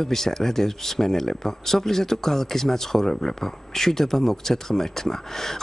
მშვიდობისა რადიოს მსმენელებო სოფლისა თუ ქალაქის მაცხოვრებლებო მშვიდობა მოგცეთ ღმერთმა.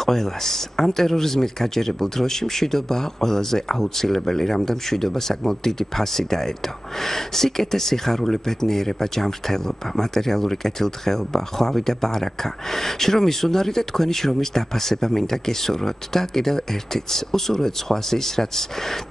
ყველას ამ ტერორიზმით გაჯერებულ დროში მშვიდობა ყველაზე აუცილებელი რამდა მშვიდობა საკმაოდ დიდი ფასი დაედო. სიკეთე სიხარული ბედნიერება ჯანმრთელობა მატერიალური კეთილდღეობა ხვავი და ბარაკა შრომის უნარი და თქვენი შრომის დაფასება მინდა გესურვოთ და კიდევ ერთიც უსურვეთ სხვას ის რაც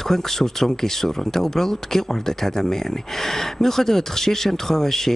თქვენ გსურთ რომ გისურვონ და უბრალოდ გიყვარდეთ ადამიანი. მიუხედავად ხშირ შემთხვევაში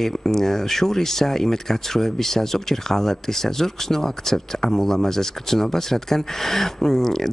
შურისა, იმედგაცრუებისა, ზოგჯერ ღალატისა, ზურგს ნო აქცევთ ამ ულამაზეს გრძნობას, რადგან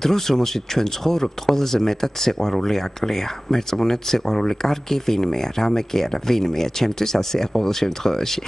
დროს რომელშიც ჩვენ ცხოვრობთ, ყველაზე მეტად სიყვარული აკლია. მერწმუნეთ სიყვარული კარგი ვინმეა, რამე კი არა, ვინმეა, ჩემთვის ასეა ყოველ შემთხვევაში.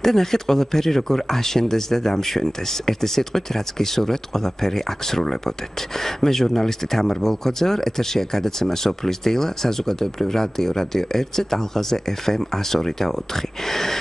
და ნახეთ ყველაფერი როგორ აშენდეს და დამშვენდეს. ერთი სიტყვით, რაც გისურვეთ, ყველაფერი აქსრულებოდეთ. მე ჟურნალისტი თამარ ბოლკოძე ვარ, ეთერშია გადაცემა სოფლის დილა, საზოგადოებრივ რადიო რადიო 1-ზე, ტალღაზე FM 102 და 4.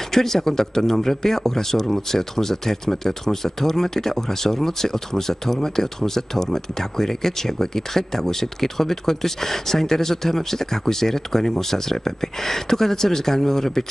ჩვენი საკონტაქტო ნომრებია 240 91 92 და 240 92 92. დაგვირეკეთ, შეგვეკითხეთ, დაგვისეთ კითხვები თქვენთვის საინტერესო თემებზე და გაგვიზიარეთ თქვენი მოსაზრებები. თუ გადაცემის განმეორებით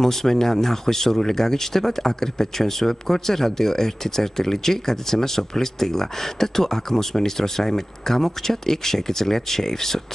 მოსმენა ნახვის სურვილი გაგიჩნდებათ, აკრიფეთ ჩვენს ვებგვერდზე radio 1.g გადაცემა სოფლის დილა და თუ აქ მოსმენის დროს რაიმე გამოგჩათ, იქ შეგიძლიათ შეივსოთ.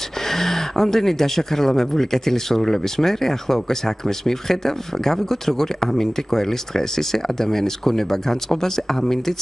ამდენი დაშაქარლამებული კეთილის სურვილების მერე ახლა უკვე საქმეს მივხედავ, გავიგოთ როგორი ამინდი გველის დღეს. ისე ადამიანის გონება განწყობაზე ამინდიც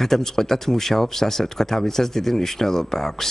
გადამწყვეტად მუშაობს, ასე ვთქვათ, ამიცას დიდი მნიშვნელობა აქვს.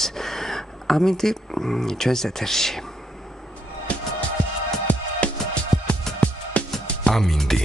ამინდი ჩვენს ეთერში. ამინდი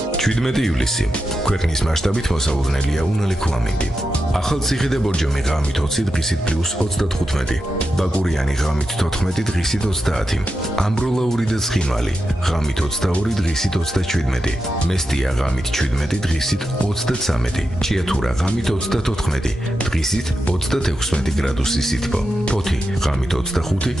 17 ივლისი ქვეყნის მასშტაბით მოსალოდნელია უნალი ქვამინდი. ახალ ციხე და ბორჯომი ღამით 20 დღისით პლუს 35. ბაკურიანი ღამით 14 დღისით 30. ამბროლაური და ცხინვალი ღამით 22 დღისით 37. მესტია ღამით 17 დღისით 33. ჭიათურა ღამით 34 დღისით 36 გრადუსი სითბო. ფოთი ღამით 25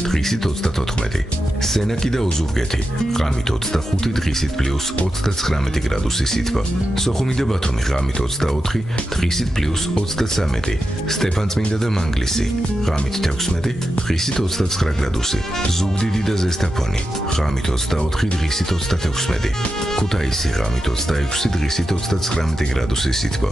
დღისით 34. სენაკი და ოზურგეთი ღამით 25 დღისით პლუს 39 გრადუსი სითბო. სოხუმი და ბათუმი ღამით 24 დღისით პლუს 33. სტეფანწმინდა და მანგლისი ღამით 16 დღისით 29 გრადუსი. ზუგდიდი და ზესტაფონი ღამით 24 დღისით 36. ქუთაისი ღამით 26 დღისით 39 გრადუსი სითბო.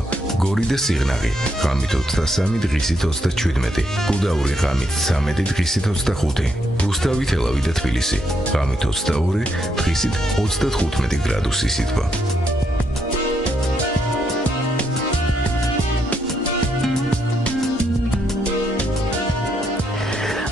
გორი და სიღნაღი ღამით 23 დღისით 37. გუდაური ღამით 13 დღისით 25. რუსთავი თელავი და თბილისი ღამით 22 დღისით 35 გრადუსი სითბო.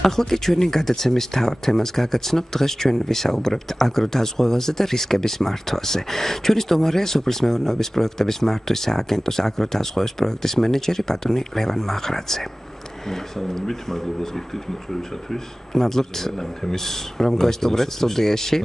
ახლა კი ჩვენი გადაცემის თავ თემას გაგაცნობ დღეს ჩვენ ვისაუბრებთ აგროდაზღვევაზე და რისკების მართვაზე. ჩვენი სტუმარია სოფლის მეურნეობის პროექტების მართვის სააგენტოს აგროდაზღვევის პროექტის მენეჯერი ბატონი ლევან მახრაძე. მოგესალმებით, მადლობა გიხდით მოწვევისათვის. მადლობთ. თემის რომ გასტუბრეთ სტუდიაში.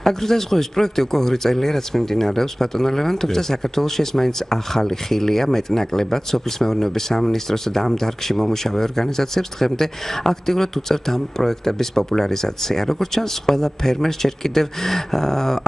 აგროდაზღვევის პროექტი უკვე ორი წელია, რაც მიმდინარეობს ბატონო ლევან, თუმცა საქართველოს ეს მაინც ახალი ხილია, მეტნაკლებად სოფლის მეურნეობის სამინისტროსა და ამ დარგში მომუშავე ორგანიზაციებს დღემდე აქტიურად უწევთ ამ პროექტების პოპულარიზაცია. როგორც ჩანს, ყველა ფერმერს ჯერ კიდევ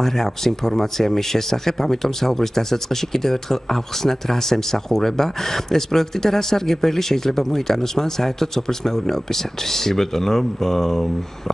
არ აქვს ინფორმაცია მის შესახებ, ამიტომ საუბრის დასაწყისში კიდევ ერთხელ ავხსნათ რას ემსახურება ეს პროექტი და რა სარგებელი შეიძლება მოი მოიტანოს მან საერთოდ სოფლის მეურნეობისათვის. კი ბატონო,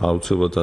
აუცილებლად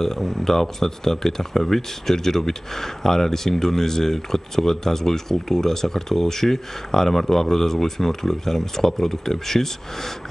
დაახსნათ და გეთახმებით, ჯერჯერობით არ არის იმ დონეზე, ვთქვათ, ზოგადად დაზღვევის კულტურა საქართველოში, არა მარტო აგროდაზღვევის მიმართულებით, არამედ სხვა პროდუქტებშიც.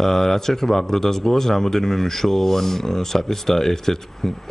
რაც შეეხება აგროდაზღვევას, რამოდენიმე მნიშვნელოვან საკითხს და ერთ-ერთ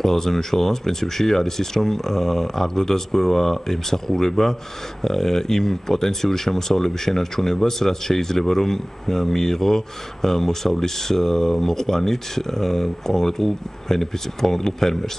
ყველაზე მნიშვნელოვანს პრინციპში არის ის, რომ აგროდაზღვევა ემსახურება იმ პოტენციური შემოსავლების შენარჩუნებას, რაც შეიძლება რომ მიიღო მოსავლის მოყვანით კონკრეტულ ბენეფიტს კონკრეტულ ფერმერს.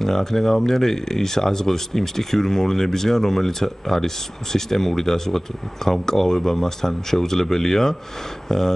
აქედან გამომდინარე ის აზღვევს იმ სტიქიური მოვლენებისგან, რომელიც არის სისტემური და ასე ვთქვათ, გამკლავება მასთან შეუძლებელია.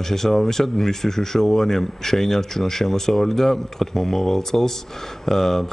შესაბამისად, მისთვის მნიშვნელოვანია შეინარჩუნოს შემოსავალი და ვთქვათ მომავალ წელს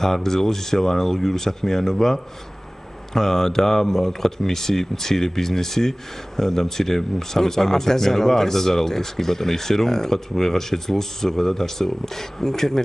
გააგრძელოს ისევ ანალოგიური საქმიანობა. და თქვათ მისი მცირე ბიზნესი და მცირე სამეწარმეო საქმიანობა არ დაზარალდეს კი ბატონო ისე რომ თქვათ ვეღარ შეძლოს ზოგადად არსებობა ჩვენ მე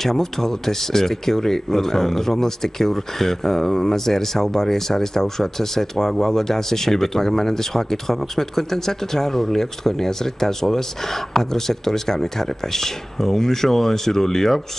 ჩამოვთვალოთ ეს სტიქიური რომელ სტიქიურ მასე არის საუბარი ეს არის დაუშვათ სეტყვა გვალვა და ასე შემდეგ მაგრამ მანამდე სხვა კითხვა მაქვს მე თქვენთან საერთოდ რა როლი აქვს თქვენი აზრით დაზღვევას აგროსექტორის განვითარებაში? უმნიშვნელოვანესი როლი აქვს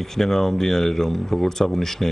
იქიდან გამომდინარე რომ როგორც აღნიშნე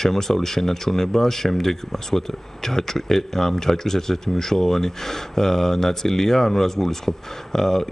შემოსავლის შენარჩუნება დაბრუნება, შემდეგ ასე ჯაჭვი ამ ჯაჭვის ერთ-ერთი მნიშვნელოვანი ნაწილია, ანუ რას გულისხმობ?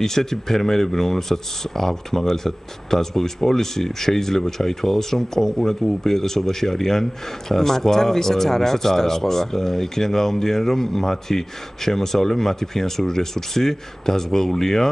ისეთი ფერმერები, რომლებსაც აქვთ მაგალითად დაზღვევის პოლისი, შეიძლება ჩაითვალოს, რომ კონკურენტულ უპირატესობაში არიან სხვა ვისაც არ აქვს დაზღვევა. იქიდან გამომდინარე, რომ მათი შემოსავლები, მათი ფინანსური რესურსი დაზღვეულია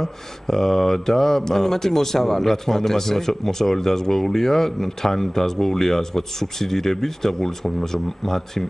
და ანუ მათი მოსავალი, რა თქმა უნდა, მათი მოსავალი დაზღვეულია, თან დაზღვეულია, ასე ვთქვათ, სუბსიდირებით და გულისხმობ იმას, რომ მათი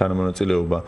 თანამონაწილეობა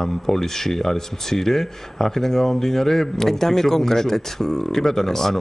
ამ პოლისში არის მცირე. აქედან გამომდინარე, ფიქრობ კონკრეტეთ. კი ბატონო, ანუ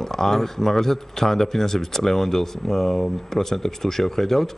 მაგალითად თანადაფინანსების წლევანდელ პროცენტებს თუ შევხედავთ,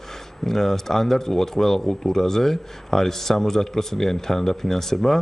სტანდარტულად ყველა კულტურაზე არის 70%-იანი თანადაფინანსება,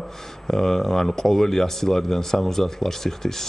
ანუ ყოველი 100 ლარიდან 70 ლარს იხდის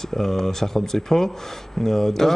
სახელმწიფო და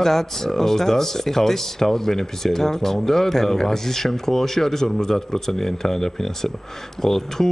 30 თავად ბენეფიციარი რა თქმა უნდა და ვაზის შემთხვევაში არის 50%-იანი თანადაფინანსება. დაფინანსება. ხოლო თუ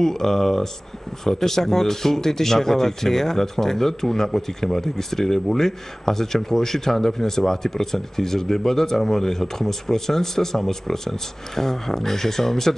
თუ დიდი შეღავათია, რა თქმა უნდა, თუ ნაკვეთი იქნება რეგისტრირებული, ასეთ შემთხვევაში თანადაფინანსება 10%-ით იზრდება და წარმოადგენს 80%-ს და 60%-ს. აჰა. შესაბამისად,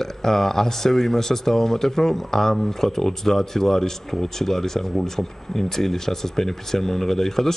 ასევე იმასაც დავამატებ, რომ ამ თქვა 30 ლარის თუ 20 ლარის ან გულისხმობ იმ წილის, რასაც ბენეფიციარმა უნდა გადაიხადოს,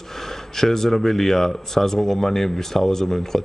შესაძლებელია საზღვაო კომპანიების თავაზობენ თქვა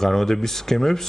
განმადების სქემებს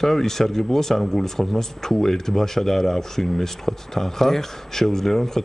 და ისარგებლოს ან გულისხმობ მას თუ ერთბაშად არ აქვს ვინმეს თქვა თანხა შეუძლია რომ თქვა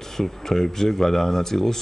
თვეებზე გადაანაწილოს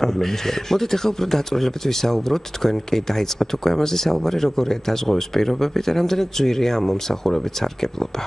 პრობლემის გარეშე. მოდით ახლა უფრო დაწვრილებად ვისაუბროთ თქვენ კი დაიწყეთ უკვე ამაზე საუბარი როგორია დაზღვევის პირობები და რამდენად ძვირია ამ მომსახურებით სარგებლობა.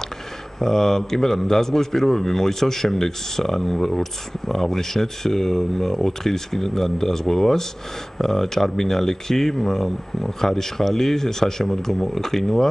კი ბატონო, დაზღვევის პირობები მოიცავს შემდეგს, ანუ როგორც აღნიშნეთ, 4 რისკიდან დაზღვევას, ჭარბინალექი, ხარიშხალი, საშემოდგომო ყინვა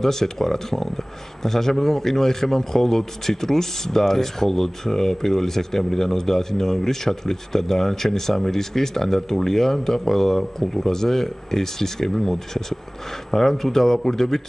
და სეტყვა რა თქმა უნდა. და საშემოდგომო ყინვა ეხება მხოლოდ ციტრუსს და არის მხოლოდ 1 სექტემბრიდან 30 ნოემბრის ჩათვლით და დანარჩენი სამი რისკი სტანდარტულია და ყველა კულტურაზე ეს რისკები მოდის ასე ვთქვათ. მაგრამ თუ დავაკვირდებით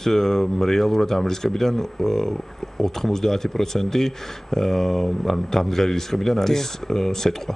რეალურად ამ რისკებიდან 90% ანუ დამდგარი რისკებიდან არის სეტყვა.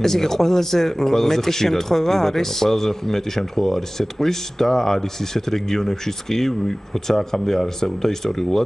ეს იგი ყველაზე მეტი შემთხვევა არის ყველაზე მეტი შემთხვევა არის სეტყვის და არის ისეთ რეგიონებშიც კი როცა აქამდე არსებობდა ისტორიულად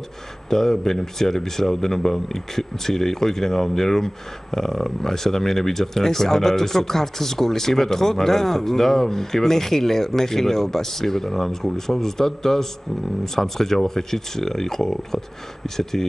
და ბენეფიციარების რაოდენობა იქ მცირე იყო იქიდან გამომდინარე რომ აი ეს ადამიანები იძახდნენ ჩვენთან არის ეს ალბათ ქართლს გულისხმობ ხო და მეხილე მეხილეობას. კი ბატონო ამის გულისხმობ ზუსტად და სამცხე ჯავახეთშიც იყო ვთქვათ ისეთი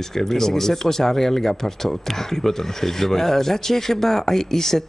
რისკები რომ ეს სეტყვის არეალი გაფართოვდა. კი ბატონო შეიძლება რაც შეეხება აი ისეთ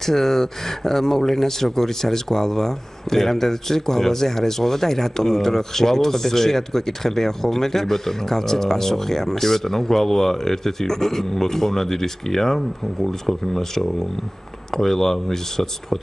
მოვლენას როგორიც არის გვალვა მე რამდენად ვიცი გვალვაზე არ ეზღობა და აი რატომ ხშირად ხშირად გვეკითხებიან ხოლმე და გავცეთ პასუხი ამას. კი ბატონო გვალვა ერთ-ერთი მოთხოვნადი რისკია გულისხმობ იმას რომ ყველა ვისაც თქვა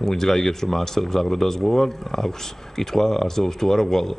ვინც გაიგებს რომ არსებობს აგროდაზღვა აქვს კითხვა არსებობს თუ არა გვალვა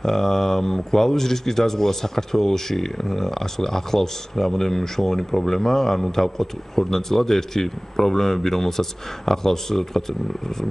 გვალვის რისკის დაზღვევა საქართველოში ახლავს რამოდენიმე მნიშვნელოვანი პრობლემა, ანუ დავყოთ ორდანწილად ერთი პრობლემები, რომელსაც ახლავს თქვა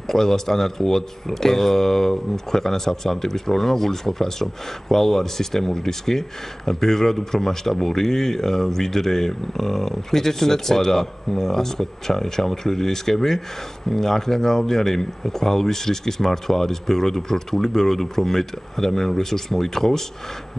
ყველა სტანდარტულად ყველა ქვეყანას აქვს ამ ტიპის პრობლემა, გულისხმობ რას რომ გვალვა არის სისტემური რისკი, ბევრად უფრო მასშტაბური, ვიდრე ვიდრე თუნდაც ცოტა ასე ჩამოთვლილი რისკები. აქედან გამომდინარე, გვალვის რისკის მართვა არის ბევრად უფრო რთული, ბევრად უფრო მეტ ადამიანურ რესურსს მოითხოვს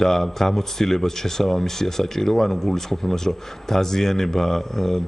და გამოცდილებას შესაბამისია საჭირო, ანუ გულისხმობ იმას, რომ დაზიანება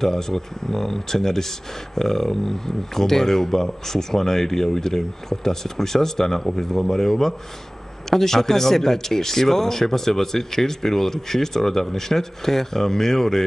და ასე ვთქვათ, სცენარის მდგომარეობა სულ სხვანაირია ვიდრე ვთქვათ დასეტყვისას, დანაყოფის მდგომარეობა. ანუ შეფასება ჭირს, ხო? კი ბატონო, შეფასება ჭირს პირველ რიგში, სწორად აღნიშნეთ. მეორე,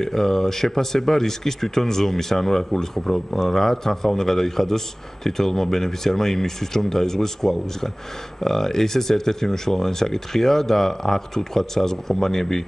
შეფასება რისკის თვითონ ზომის, ანუ რა გულისხმობ, რომ რა თანხა უნდა გადაიხადოს თითოეულმა ბენეფიციარმა იმისთვის, რომ დაიზღვის კვალუსგან. ესეც ერთ-ერთი მნიშვნელოვანი საკითხია და აქ თუ თქვა საზღვაო კომპანიები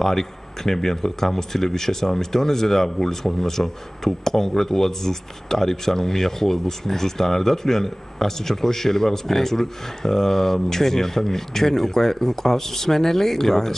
არის იქნებიან თქო გამოცდილების შესაბამის დონეზე და გულისხმობ იმას რომ თუ კონკრეტულად ზუსტ ტარიფს ანუ მიახლოებულს ზუსტ არ დათვლიან ასე შემთხვევაში შეიძლება რაღაც ფინანსური ზიანთან ჩვენ უკვე ყავს მსმენელი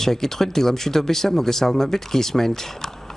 შეკითხვით დილამშვიდობისა მოგესალმებით. გისმენთ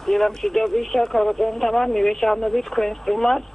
დილამშვიდობისა ქალბატონ თამარ მივესალმებით თქვენ სტუმარს.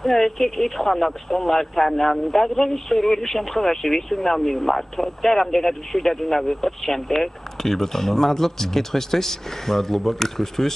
ერთი კითხვა მაქვს სტუმართან. დაგროვის სურვილი შემთხვევაში ვის უნდა მივმართოთ და რამდენად შვიდად უნდა ვიყოთ შემდეგ? კი ბატონო. მადლობთ კითხვისთვის. მადლობა კითხვისთვის.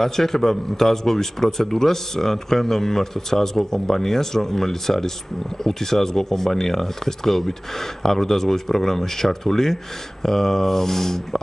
რაც შეეხება დაზღვევის პროცედურას თქვენ უნდა მიმართოთ საზღვო კომპანიას რომელიც არის ხუთი საზღვო კომპანია დღესდღეობით აგროდაზღვევის პროგრამაში ჩართული.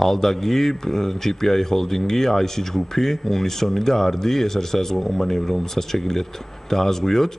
ალდაგი GPI ჰოლდინგი IC ჯგუფი უნისონი და არდი ეს არის საზღვო კომპანიები რომელსაც შეგიძლიათ დააზღვიოთ.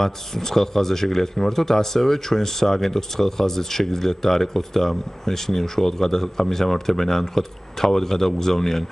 მათ ცხელხაზზე შეგიძლიათ მიმართოთ. ასევე ჩვენს სააგენტოს ცხელხაზზე შეგიძლიათ დაარეკოთ და ისინი უშუალოდ გადამისამართებენ ან თქვა თავად გადაგუგზავნიან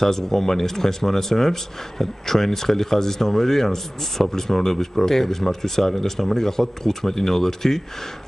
საზღვო კომპანიას თქვენს მონაცემებს და ჩვენი ცხელი ხაზის ნომერი ან სოფლის მეურნეობის პროექტების მართვის სააგენტოს ნომერი გახლავთ 1501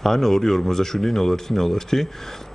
ან 2470101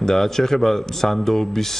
და შეეხება სანდობის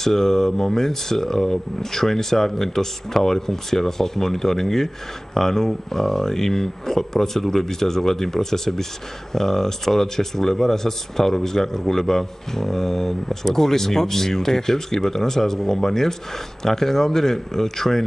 მომენტს ჩვენი სააგენტოს მთავარი ფუნქცია გახლავთ მონიტორინგი ანუ იმ პროცედურების და ზოგადად იმ პროცესების სწორად შესრულება, რასაც მთავრობის განკარგულება ასე ვთქვათ მიუთითებს კი ბატონო საზღვო კომპანიებს. აქედან გამომდინარე ჩვენ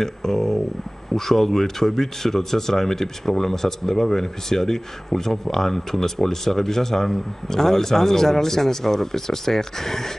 უშუალოდ ვერთვებით, როდესაც რაიმე ტიპის პრობლემა საწყდება ბენეფიციარი, გულისხმობ ან თუნდაც პოლიციის აღებისას, ან ზარალის ანაზღაურებისას. ან ზარალის ანაზღაურების დროს ეხ.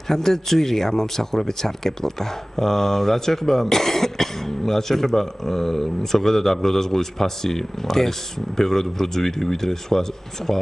რამდენ ძვირი ამ მომსახურებით სარგებლობა? აა რაც შეეხება რაც შეეხება ზოგადად აგროდაზღვის ფასი არის ბევრად უფრო ძვირი ვიდრე სხვა სხვა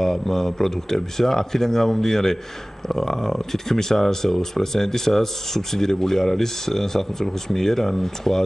პროდუქტებისა. აქედან გამომდინარე თითქმის არ არსებობს პრეცედენტი, სადაც სუბსიდირებული არ არის სახელმწიფოს მიერ ან სხვა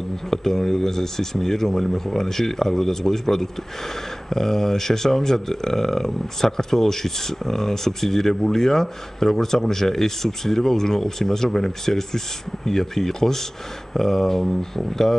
დონორი ორგანიზაციის მიერ, რომელიმე ქვეყანაში აგროდაზღვის პროდუქტი. შესაბამისად საქართველოსიც სუბსიდირებულია, როგორც აღნიშნა, ეს სუბსიდირება უზრუნველყოფს იმას, რომ ბენეფიციარისთვის იაფი იყოს და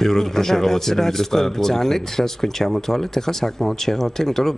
ბევრად უფრო შეღავათები ვიდრე სტანდარტული. ძანეთ, რაც თქვენ ჩამოთვალეთ, ეხლა საკმაოდ შეღავათი, იმიტომ რომ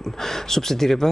სუბსიდირება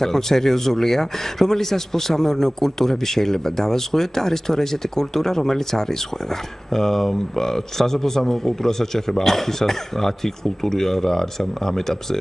საკმაოდ სერიოზულია, რომელიც ასფულ სამეურნეო კულტურები შეიძლება დავაზღვიოთ და არის თორე ესეთი კულტურა, რომელიც არის ღვევა. აა სასოფლო სამეურნეო კულტურასაც შეეხება 10 10 კულტურა რა არის ამ ამ ეტაპზე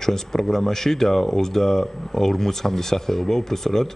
ჩვენს პროგრამაში და 22-მდე სახეობა უბრალოდ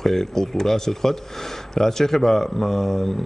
ქვე კულტურა ასე ვთქვათ. რაც შეეხება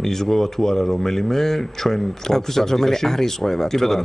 იზღვევა თუ არა რომელიმე ჩვენ გვაქვს რომელი არის ღვევა თუ არა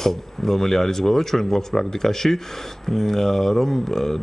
ხო რომელი არის ღვევა ჩვენ გვაქვს პრაქტიკაში რომ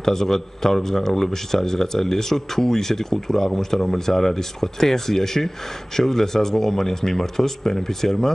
და ზოგადად თავრობის განკარგულებაშიც არის გაწეული ეს რომ თუ ისეთი კულტურა აღმოჩნდა რომელიც არ არის ვთქვათ სიაში შეუძლია საზღვო კომპანიას მიმართოს ბენეფიციარმა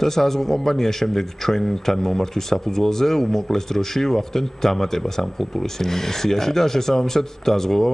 და საზღვო კომპანია შემდეგ ჩვენთან მომართვის საფუძველზე უმოკლეს დროში ვახდენთ დამატებას ამ კულტურის სიაში და შესაბამისად დაზღვევა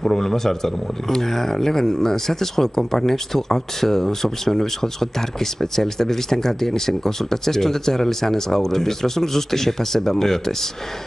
პრობლემას არ წარმოადგენს. ლევან, სათესხო კომპანიებს თუ ყავთ სოფლის მეურნეობის სხვადასხვა დარგის სპეციალისტები, ვისთან გადიან ისინი კონსულტაციას, თუნდაც ზარალის ანაზღაურების დროს, რომ ზუსტი შეფასება მოხდეს.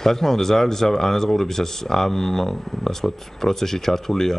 რა თქმა უნდა, ზარალის ანაზღაურებისას ამ ასე ვთქვათ, პროცესში ჩართულია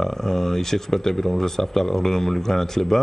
ის ექსპერტები, რომელსაც აქვს აგრონომული განათლება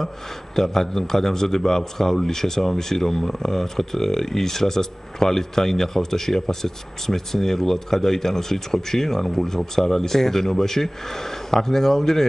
და გადამზადება აქვს გავლილი შესაბამისი, რომ ასე ვთქვათ, ის რასაც თვალით დაინახავს და შეაფასებს მეცნიერულად გადაიტანოს რიცხვებში, ანუ გულისხმობს ზარალის ოდენობაში. აქედან გამომდინარე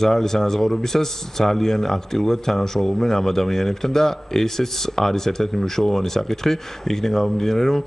ზარალის ანაზღაურებისას ძალიან აქტიურად თანამშრომლობენ ამ ადამიანებთან და ესეც არის ერთ-ერთი მნიშვნელოვანი საკითხი. იქიდან გამომდინარე რომ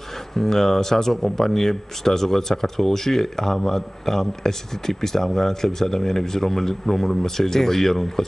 საზღვაო კომპანიებს და ზოგადად საქართველოსში ამ ამ ესეთი ტიპის და ამ განათლების ადამიანების რომელმაც შეიძლება იარონ თქვა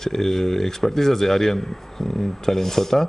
ექსპერტიზაზე არიან ძალიან ცოტა.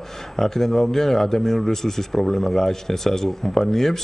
აქედან გამომდინარე ადამიანური რესურსის პრობლემა გააჩნიათ საზღვაო კომპანიებს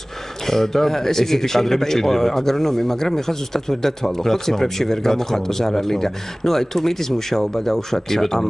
და ესეთი კადრები ჭირდება აგრონომი მაგრამ ეხლა ზუსტად ვერ დათვალო ხო ციფრებში ვერ გამო მოხატოს არალი და ნუ აი თუ მიდის მუშაობა და უშუალოდ ამ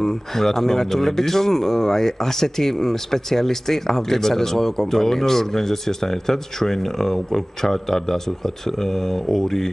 ამ მიმართულებით რომ აი ასეთი სპეციალისტი ყავდეთ სადაზღვევო კომპანიებს. დონორ ორგანიზაციასთან ერთად ჩვენ უკვე ჩაატარდა ასე ვთქვათ ორი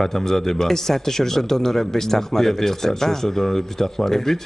გადამზადება. ეს საერთაშორისო დონორების დახმარებით ხდება. საერთაშორისო დონორების დახმარებით.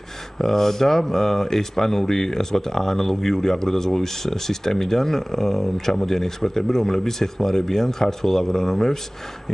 და ესპანური ასე ვთქვათ ანალოგიური აგროდაზღვევის სისტემიდან ჩამოდიან ექსპერტები, რომლებიც ეხმარებიან ქართულ აგრონომებს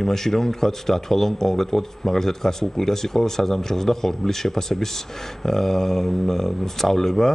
იმაში, რომ თქვათ დათვალონ კონკრეტულად მაგალითად გასულ კვირას იყო საზამთროს და ხორბლის შეფასების სწავლება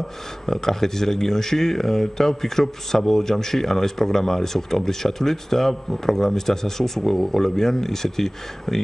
კახეთის რეგიონში და ვფიქრობ საბოლოო ჯამში, ანუ ეს პროგრამა არის ოქტომბრის ჩათვლით და პროგრამის დასასრულს უკვე უყოლებიან ისეთი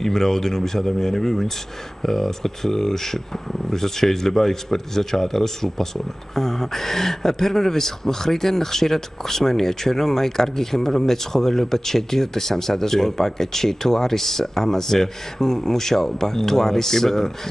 იმ რაოდენობის ადამიანები, ვინც ასე ვთქვათ, ვისაც შეიძლება ექსპერტიზა ჩაატაროს სრულფასოვნად. აჰა. ფერმერების ხრიდან ხშირად გვსმენია ჩვენ რომ აი კარგი იქნება რომ მეცხოველეობა შედიოდეს ამ სადაზღვევო პაკეტში თუ არის ამაზე მუშაობა თუ არის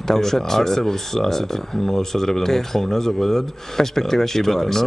დაუშვათ არსებობს ასეთი მოსაზრება და მოთხოვნა ზოგადად. პერსპექტივაში თუ არის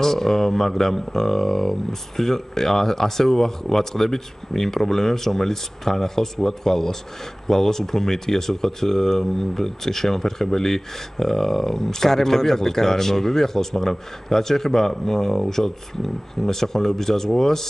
მაგრამ ასევე ვაწყდებით იმ პრობლემებს რომელიც თან ახლავს უბრალოდ გვალვას. გვალვას უფრო მეტი ასე ვთქვათ შემოფერხებელი გარემოებები ახლავს გარემოებები ახლავს მაგრამ რაც შეეხება უშუალოდ მესაქონლეობის დაზღვევას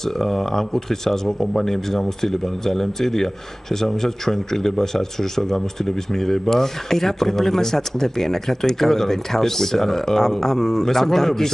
ამ კუთხით საზღვაო კომპანიების გამოცდილება ძალიან მწირია. შესაბამისად ჩვენ გვჭირდება საერთაშორისო გამოცდილების მიღება აი რა პრობლემას აწყდებიან აქ რატო იკავებენ თავს ამ ამ მესაქონლეობის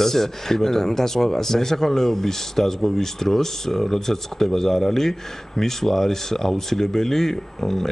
დაზღვევაზე. მესაქონლეობის დაზღვევის დროს როდესაც ხდება ზარალი მისვლა არის აუცილებელი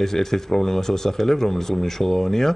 ეს ერთ-ერთი პრობლემას ვასახელებ რომელიც მნიშვნელოვანია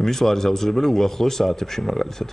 მისვლა არის აუცილებელი უახლოეს საათებში მაგალითად.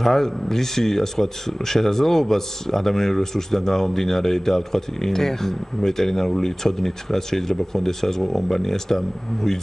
რა რისი ასე ვთქვათ შესაძლებლობას ადამიანური რესურსიდან გამომდინარე და ვთქვათ ვეტერინარული ცოდნით რაც შეიძლება კონდეს საზღვაო კომპანიას და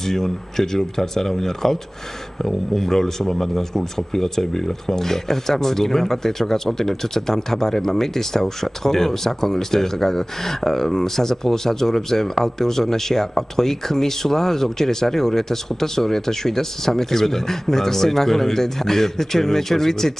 მოიძიონ ჯერჯერობით არც არავინ არ ყავთ. უმრავლესობა მათგანს გულისხმობ ვიღაცები რა თქმა უნდა ეხლა წარმოვიდგინე მაგათეთ რომ გაწყვეტილებ თუცა დამთაბარება მიდის დაუშვათ ხო? საქონლის და საზაფხულო საძოვრებზე ალპიურ ზონაში აყავთ ხო? იქ მისვლა ზოგჯერ ეს არის 2500 2700 მეტრს სიმაღლემდე ჩვენ მე ჩვენ ვიცით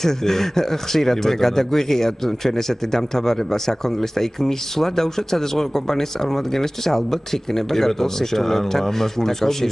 ხშირად გადაგვიღია ჩვენ ესეთი დამთაბარება საქონლის და იქ მისვლა და უშუალოდ სადაზღვევო კომპანიის წარმომადგენლისთვის ალბათ იქნება გარკვეულ სიტუაციებთან ამას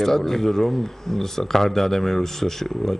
გულისხმობ რომ გარდა ადამიანის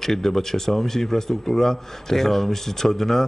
ჭირდება შესაბამისი ინფრასტრუქტურა, შესაბამისი ცოდნა,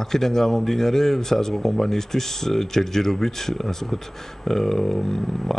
აქედან გამომდინარე საზღვაო კომპანიისთვის ჯერჯერობით, ასე ვთქვათ,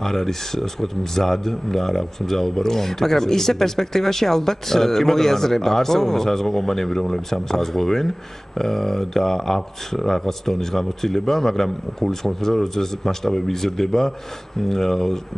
არ არის, ასე ვთქვათ, მზად და არ აქვს მზაობა რომ ამ ტიპის მაგრამ ისე პერსპექტივაში ალბათ მოიაზრება, ხო? არსებობს საზღვაო კომპანიები, რომლებიც ამას აზღვევენ და აქვთ რაღაც დონის გამოცდილება, მაგრამ გულისხმობთ რომ როდესაც მასშტაბები იზრდება,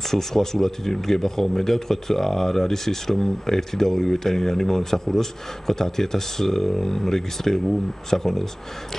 სულ სხვა სურათი დგება ხოლმე და ვთქვათ არ არის ის რომ ერთი და ორი ვეტერინარი მომსახუროს, ვთქვათ 10000 რეგისტრირებულ საქონელს.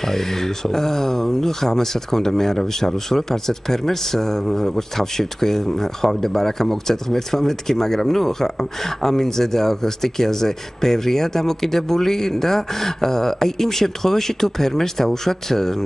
აი ამაზე და საუბარი. აა ნუ ხა ამას რა თქმა უნდა მე არავის არ უსურვებ, არც ერთ ფერმერს, როგორც თავში თქვი, ხვავდა ბარაკა მოგცეთ ღმერთმა მეთქი, მაგრამ ნუ ხა ამინზე და სტიკიაზე ბევრია დამოკიდებული და აი იმ შემთხვევაში თუ ფერმერს დაუშვათ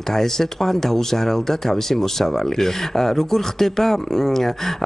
დაესეთყვა ან დაუზარალდა თავისი მოსავალი. როგორ ხდება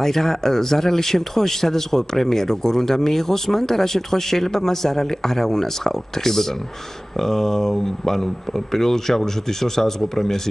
აი რა ზარალის შემთხვევაში სადაზღვევო პრემია როგორ უნდა მიიღოს მან და რა შემთხვევაში შეიძლება მას ზარალი არა უნას ხაურდეს. კი ბატონო. აა ანუ პირველ რიგში აღნიშნოთ ის რომ საზღვო პრემიას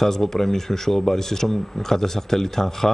საზღვო პრემიის მნიშვნელობა არის ის რომ გადასახდელი თანხა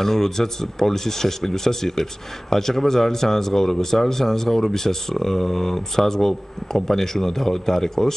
ანუ როდესაც პოლისის შესყიდვისას იყებს. აჭირება ზარალის ანაზღაურებას. ზარალის ანაზღაურებისას საზღვო კომპანიაში უნდა დაარეკოს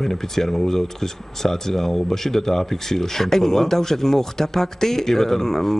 ბენეფიციარმა 24 საათის განმავლობაში და დააფიქსიროს შემთხვევა. აი დაუშვათ მოხდა ფაქტი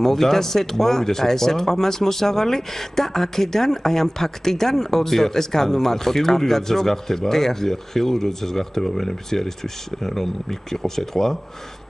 მოვიდა სეტყვა და ეს სეტყვა მას მოსავალი და აქედან აი ამ ფაქტიდან 20 ეს განმარტოთ კარგად რომ გახდება დიახ ხილური როდესაც გახდება ბენეფიციარისთვის რომ იქ იყოს ეთყვა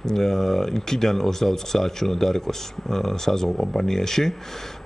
იქიდან 24 საათში უნდა დარეკოს საზღვაო კომპანიაში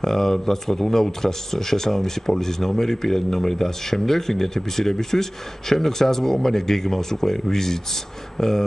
რაც თქო უნდა უთხრას შესაბამისი პოლისის ნომერი, პირადი ნომერი და ასე შემდეგ იდენტიფიცირებისთვის. შემდეგ საზღვაო კომპანია გეგმავს უკვე ვიზიტს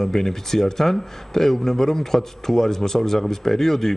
ბენეფიციართან და ეუბნება რომ თქვა თუ არის მოსავლის აღების პერიოდი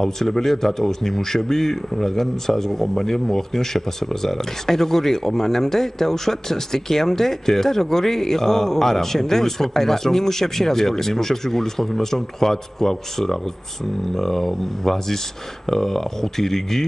აუცილებელია დატოვოს ნიმუშები, რადგან საზღვაო კომპანიამ მოახდინოს შეფასება ზარალის. აი როგორი იყო მანამდე და უშუალოდ სტიკიამდე და როგორი იყო შემდეგ? აი ნიმუშებში რა გულისხმობთ? ნიმუშებში გულისხმობ იმას რომ თქვა გვაქვს რაღაც ვაზის ხუთი რიგი.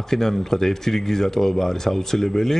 აქედან თქვა ერთი რიგის დატოვება არის აუცილებელი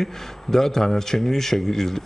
და დანარჩენი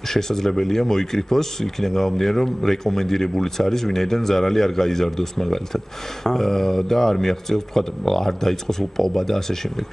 შესაძლებელია მოიკრიფოს, იქიდან გამომდინარე რომ რეკომენდირებულიც არის ვინაიდან ზარალი არ გაიზარდოს მაგალითად. და არ მიაღწევს თქვა არ დაიწყოს პობა და ასე შემდეგ.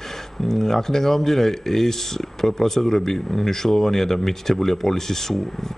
აქედან გამომდინარე ეს პროცედურები მნიშვნელოვანია და მითითებულია პოლისის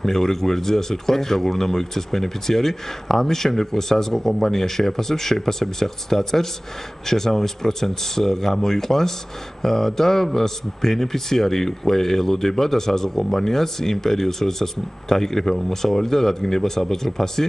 მეორე გვერდზე ასე თქვა, როგორ უნდა მოიქცეს ბენეფიციარი. ამის შემდეგ საზღვაო კომპანია შეაფასებს, შეაფასების აღწ დაწერს, შესაბამის პროცენტს გამოიყვანს და ბენეფიციარი უკვე ელოდება და საზღვაო კომპანიაც იმ პერიოდს, როდესაც დაიკრიფება მოსავალი და დადგინდება საბაზრო ფასი,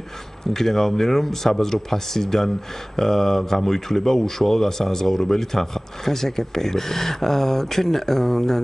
იქიდან გამომდინარე, რომ საბაზრო ფასიდან გამოითვლება უშუალოდ ასანაზღაურებელი თანხა. გასაგებია. ჩვენ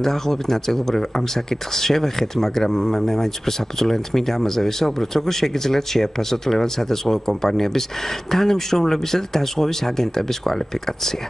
დაახლოებით ნაწილობრივ ამ საკითხს შევეხეთ, მაგრამ მე მაინც უფრო საფუძვლიანად მინდა ამაზე ვისაუბროთ, როგორ შეგიძლიათ შეაფასოთ ლევან სადაზღვევო კომპანიების თანამშრომლებისა და დაზღვევის აგენტების კვალიფიკაცია.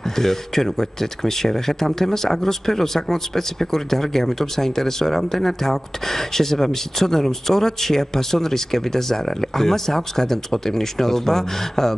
ჩვენ უკვე თითქმის შევეხეთ ამ თემას, აგროსფერო საკმაოდ სპეციფიკური დარგი, ამიტომ საინტერესოა რამდენად აქვთ შესაბამისი ცოდნა, რომ სწორად შეაფასონ რისკები და ზარალი. ამას აქვს გადამწყვეტი მნიშვნელობა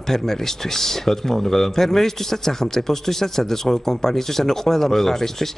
ფერმერისთვის. რა თქმა უნდა, გადამწყვეტი. ფერმერისთვისაც, სახელმწიფოსთვისაც, სადაზღვევო კომპანიისთვის, ანუ ყველა მხარისთვის.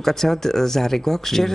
უკაცრავად ზარი გვაქვს, ჯერ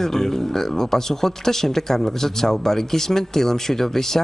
უპასუხოთ და შემდეგ განვაგრძელოთ საუბარი. გისმენთ დილამშვიდობისა.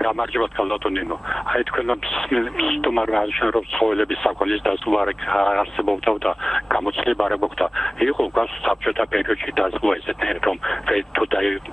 გამარჯობა ქალბატონინო. აი თქვენ სტუმარ ვაშარო ცხოველების საქონლის დასვლა არსებობდა და გამოცდილება არ გქონდა. იყო გას საბჭოთა პერიოდში დასვლა ესეთი რომ თუ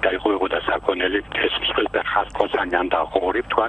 დაიღუებოდა საქონელი ეს მსხვერპლი ხასკოსანი ან დაახორი თქვა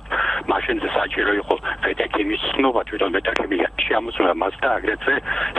მაშინ საჭირო იყო ფეტაკიმის ცნობა თვითონ ფეტაკიმია შემოსულა მას და აგრეთვე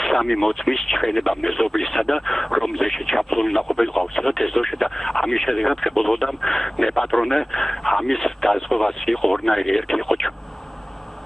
სამი მოწმის ჩხენება მეზობლისა და რომზე შეჩაფლული ნაყოფი ყავს და თეზოში და ამის შედეგად ხებულოდა მე პატრონე ამის დასვლა დაზღვას იყო ორნაირი ერთი იყო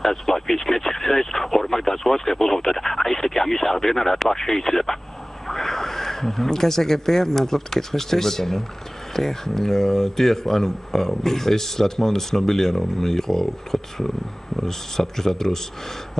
დაზღვა ის მეცხრეს ორმაგ დაზღვას გებულობდა და აი ესეთი ამის აღდგენა რატო არ შეიძლება? გასაგებია მადლობთ კითხვისთვის დიახ. დიახ ანუ ეს რა თქმა უნდა ცნობილია რომ იყო ვთქვათ საბჭოთა დროს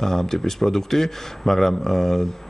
ამ ტიპის პროდუქტი მაგრამ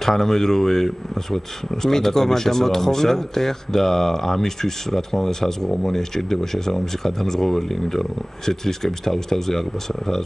თანამედროვე ასე ვთქვათ სტანდარტების და ამისთვის რა თქმა უნდა საზღვაო კომუნიკაცია სჭირდება შესაბამისი გადამზღოველი იმიტომ რომ ესეთ რისკების თავის თავზე აღება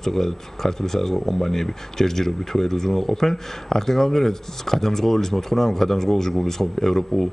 ზოგადად ქართული საზღვაო კომპანიები ჯერჯერობით არ უზრუნველყოფენ. აქედან გამომდინარე გადამზღოველის მოთხოვნა ამ გადამზღოველში გულისხმობ ევროპულ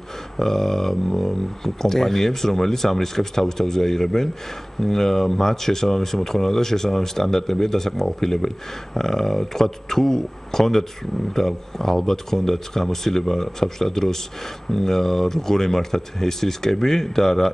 კომპანიებს რომელიც რომელიც ამ რისკებს თავისთავზე აიღებენ, მათ შესაბამისი მოთხოვნა და შესაბამისი სტანდარტებია დასაკმაყოფილებელი. აა თქვა თუ კონდათ და ალბათ კონდათ გამოსილება საბჭოთა დროს როგორ ემართათ ეს რისკები და რა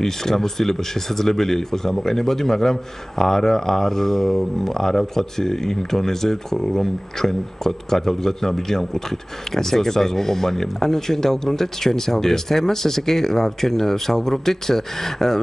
ის გამოსილება შესაძლებელია იყოს გამოყენებადი, მაგრამ არა არ არა ვთქვათ იმ დონეზე რომ ჩვენ ვთქვათ გადავდგათ ნაბიჯი ამ კუთხით. საზღვაო კომპანიები. ანუ ჩვენ დაუბრუნდეთ ჩვენი საუბრის თემას, ესე იგი ჩვენ საუბრობდით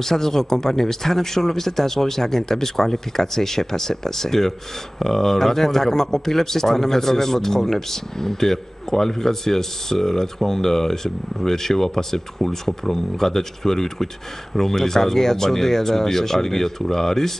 საზღვაო კომპანიების თანამშრომლობის და დაზღვევის აგენტების კვალიფიკაციის შეფასებაზე. დიახ. რა თქმა უნდა აკმაყოფილებს ის თანამედროვე მოთხოვნებს. დიახ. კვალიფიკაციას რა თქმა უნდა ესე ვერ შევაფასებთ გულისხმობ რომ გადაჭრით ვერ ვიტყვით რომელი კომპანია ცუდია კარგია თუ რა არის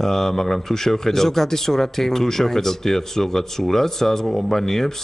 მაგრამ თუ შევხედავთ ზოგადი სურათი თუ შევხედავთ დიახ ზოგად სურათს საზღვაო კომპანიებს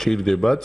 ჭირდებათ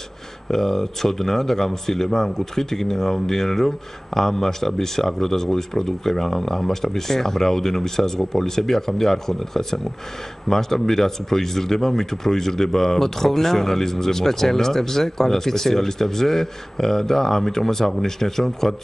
ცოდნა და გამოცდილება ამ კუთხით. იქნება გამომდინარე რომ ამ მასშტაბის აგროდაზღვის პროდუქტები ამ მასშტაბის ამ რაოდენობის საზღვაო პოლისები აქამდე არ ხონდათ ხაცემული მასშტაბი რაც უფრო იზრდება მით უფრო იზრდება პროფესიონალიზმზე მოთხოვნა სპეციალისტებზე, კვალიფიცირებულ სპეციალისტებზე და ამიტომაც აღნიშნეთ, რომ თქვათ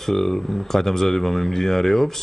გადამზადება მიმდინარეობს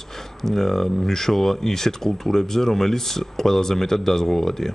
მნიშვნელოვანი ისეთ კულტურებზე, რომელიც ყველაზე მეტად დაზღვევადია.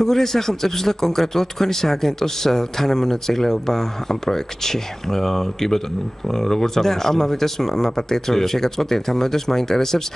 როგორია სახელმწიფოს და კონკრეტულად თქვენი სააგენტოს თანამონაწილეობა ამ პროექტში? აა კი ბატონო, როგორც აღნიშნე. და ამავე დროს მაპატეთ რომ შეგაწყვეტინეთ, ამავე დროს მაინტერესებს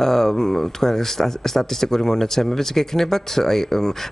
აა თქვენ სტატისტიკური მონაცემებიც გექნებათ, აი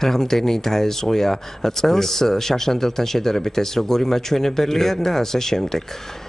რამდენი დაეზღვია წელს შარშანდელთან შედარებით ეს როგორი მაჩვენებელია და ასე შემდეგ.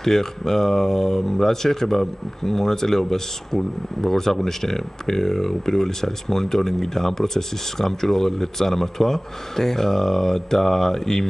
დიახ, აა რაც შეეხება მონაწილეობას, როგორც აღნიშნე, უპირველეს არის მონიტორინგი და ამ პროცესის გამჭვირვალედ წარმართვა აა და იმ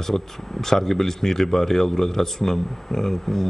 ასე ვთქვათ სარგებელის მიღება რეალურად რაც უნდა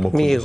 მოხდეს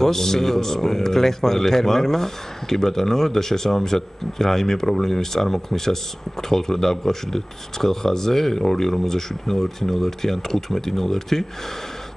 გლეხმან ფერმერმა. კი ბატონო და შესაბამისად რაიმე პრობლემის წარმოქმნისას გთხოვთ რომ დაგვაშვიდეთ ცხელხაზე 2470101 ან 1501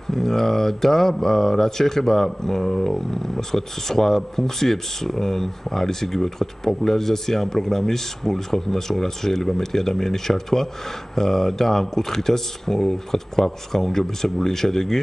და რაც შეეხება სხვა სხვა ფუნქციებს არის იგივე ვთქვათ პოპულარიზაცია ამ პროგრამის გულისხმობს იმას რომ რაც შეიძლება მეტი ადამიანის ჩართვა და ამ კუთხითაც ვთქვათ გვაქვს გაუმჯობესებული შედეგი.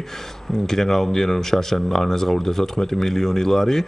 კიდევ გამომდინარე რომ შარშან ანაზღაურდა 14 მილიონი ლარი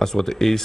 ასე ვთქვათ ეს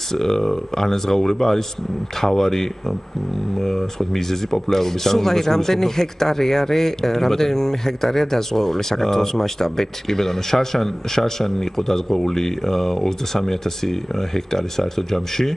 ანაზღაურება არის თავარი ასე ვთქვათ მიზეზი პოპულარობის ანუ რამდენი ჰექტარი არის რამდენი ჰექტარია დაზღვეული დაზღვეული საქართველოს მასშტაბით. კი ბატონო, შარშან შარშან იყო დაზღვეული 23000 ჰექტარი საერთო ჯამში.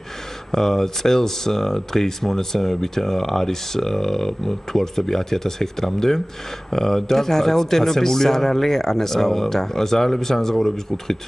წელს დღის მონაცემებით არის თუ არ ვცდები 10000 ჰექტრამდე და რაოდენობის ზარალი ანაზღაურდა. ზარალების ანაზღაურების კუთხით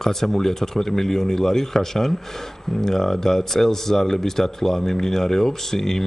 გაცემულია 14 მილიონი ლარი ხარშან და წელს ზარალების დათვლა მიმდინარეობს იმ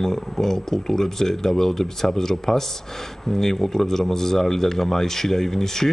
კულტურებზე და ველოდებით საბაზრო ფასს, იმ კულტურებზე რომელზე ზარალი დადგა მაისში და ივნისში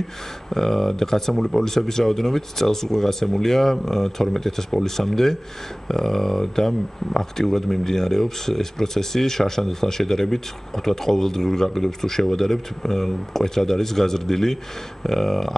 და გაცემული პოლისების რაოდენობით წელს უკვე გაცემულია 12000 პოლისამდე და აქტიურად მიმდინარეობს ეს პროცესი შარშანდელთან შედარებით, თქვათ ყოველდღიური გაყიდვებს თუ შევადარებთ, კვეთრად არის გაზრდილი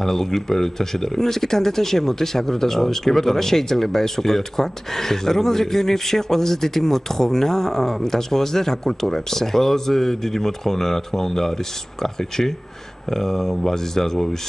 ანალოგიურ პერიოდთან შედარებით. ну, ესე თანდათან შემოდის აგროდაზღვევის კულტურა, შეიძლება ეს უკვე ვთქვათ. რომელ რეგიონებში ყველაზე დიდი მოთხოვნა დაზღვევაზე და რა კულტურებზე? ყველაზე დიდი მოთხოვნა, რა თქმა უნდა, არის კახეთში. ბაზის დაზღვევის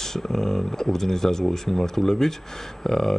ყურძნის დაზღვევის მიმართულებით.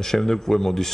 შემდეგ უკვე მოდის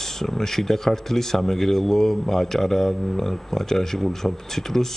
შიდა ქართლის, სამეგრელო, აჭარა, აჭარაში გულისხმობ ციტრუს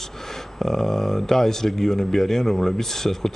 და ეს რეგიონები არიან, რომლებიც ასე ვთქვათ,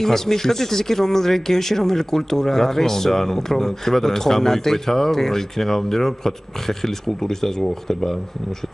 იმის მიხედვით ისე კი რომელ რეგიონში რომელი კულტურა არის, უფრო გამოიკვეთა, იქნება გამომდინარე, ვთქვათ, ხეხილის კულტურის დაზღვევა ხდება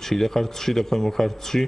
შიდა ქართლში და ქვემო ქართლში.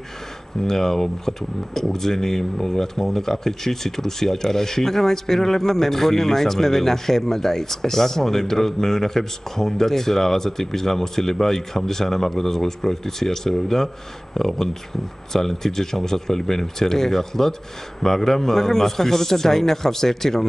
ვთქვათ ყურძენი რა თქმა უნდა კაფეში ციტრუსი აჭარაში მაგრამ მაინც პირველებმა მე მგონი მაინც მე ვენახებმა დაიწყეს. რა თქმა უნდა იმიტომ რომ მე ვენახებს ჰქონდათ რაღაცა ტიპის გამოცდილება იქამდე სანამ აგროდაზღვის პროექტიც იარსებებდა ოღონდ ძალიან თიძე ჩამოსათვლელი ბენეფიციარები გახლდათ მაგრამ მაგრამ ხა დაინახავს ერთი რომ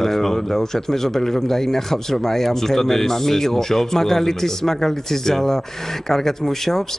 დაუშვათ მეზობელი რომ დაინახავს რომ აი ამ ფერმერმა მიიღო მაგალითის მაგალითის ძალა კარგად მუშაობს.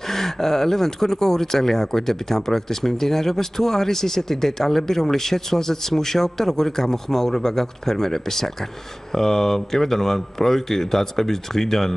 ლევან თქვენ უკვე ორი წელი აკვირდებით ამ პროექტის მიმდინარეობს თუ არის ისეთი დეტალები რომლის შეცვლაზეც მუშაობ და როგორი გამოხმაურება გაქვთ ფერმერებისაგან? აა კი ბატონო მან პროექტი დაწყების დღიდან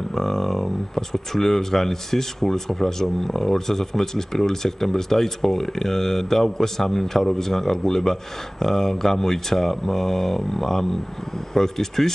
ასე ცვლილებებს განიცდის გულისხმობს რომ 2014 წლის 1 სექტემბერს დაიწყო და უკვე სამი მთავრობის განკარგულება გამოიცა ამ პროექტისთვის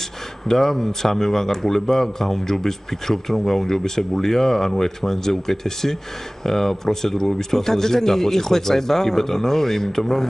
და სამი განკარგულება გაუმჯობეს ფიქრობთ რომ გაუმჯობესებულია ანუ ერთმანეთზე უკეთესი პროცედურების თვალსაზრისით დახვეწა დაიწყება. კი ბატონო, იმიტომ რომ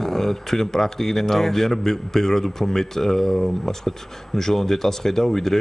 თვითონ პრაქტიკიდან გამომდინარე ბევრად უფრო მეტ ასე ვთქვათ, მნიშვნელოვან დეტალს ხედავ, ვიდრე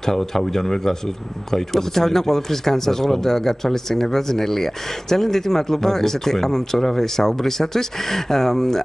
თავიდანვე გაითვალისწინებ. თავიდან ყოველთვის განსაზღვრო და გათვალისწინება ძნელია. ძალიან დიდი მადლობა ესეთი ამომწურავე საუბრისათვის.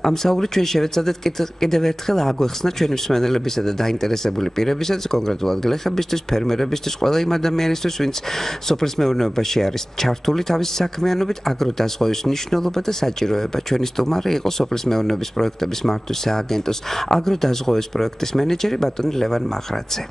ამ საუბრი ჩვენ შევეცადეთ კიდევ ერთხელ აგვეხსნა ჩვენი მსმენელებისა და დაინტერესებული პირებისათვის, კონკრეტულად გლეხებისთვის, ფერმერებისთვის, ყველა იმ ადამიანისთვის, ვინც სოფლის მეურნეობაში არის ჩართული თავის საქმიანობით, აგროდაზღვევის მნიშვნელობა და საჭირო საჭიროება. ჩვენი სტუმარი იყო სოფლის მეურნეობის პროექტების მართვის სააგენტოს აგროდაზღვევის პროექტის მენეჯერი ბატონი ლევან მახრაძე.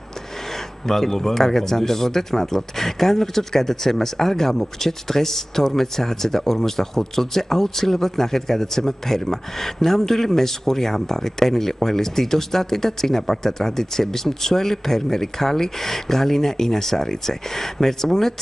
მადლობა. კარგად ზამდებოდეთ, მადლობთ. განმეორებთ გადაცემას. არ გამოგრჩეთ დღეს 12 საათზე და 45 წუთზე აუცილებლად ნახეთ გადაცემა ფერმა. ნამდვილი მესხური ამბავი, ტენილი ყველის დიდოსტატი და წინაპართა ტრადიციების მცველი ფერმერი ქალი გალინა ინასარიძე. მერწმუნეთ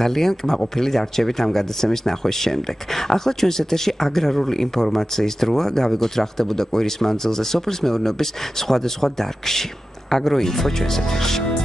ძალიან კმაყოფილი დარჩებით ამ გადაცემის ნახვის შემდეგ. ახლა ჩვენს ეთერში აგრარული ინფორმაციის დროა, გავიგოთ რა ხდებოდა კვირის მანძილზე სოფლის მეურნეობის სხვადასხვა დარგში. აგროინფო ჩვენს ეთერში.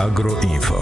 აგროინფო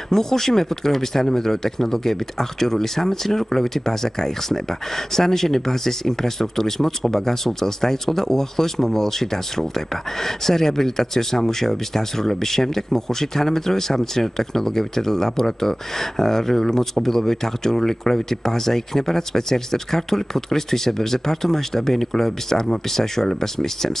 მუხურში მეფუტკრეობის თანამედროვე ტექნოლოგიებით აღჭურვილი სამეცნიერო კვლევითი ბაზა გაიხსნება. სანაშენე ბაზის ინფრასტრუქტურის მოწყობა გასულ წელს დაიწყო და უახლოეს მომავალში დასრულდება. სარეაბილიტაციო სამუშაოების დასრულების შემდეგ მუხურში თანამედროვე სამეცნიერო ტექნოლოგიებით და ლაბორატორიული მოწყობილობებით აღჭურვილი კვლევითი ბაზა იქნება, რაც სპეციალისტებს ქართული ფუტკრის თვისებებზე ფართო მასშტაბიანი კვლევების წარმოების საშუალებას მისცემს.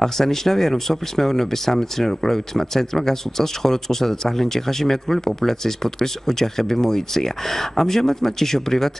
აღსანიშნავია, რომ სოფლის მეურნეობის სამეცნიერო კვლევითმა ცენტრმა გასულ წელს ჩხოროწყუსა და წალენჯიხაში მეგრული პოპულაცია ოპერაციის ფუტკრის ოჯახები მოიწია. ამჟამად მათ ჯიშობრივად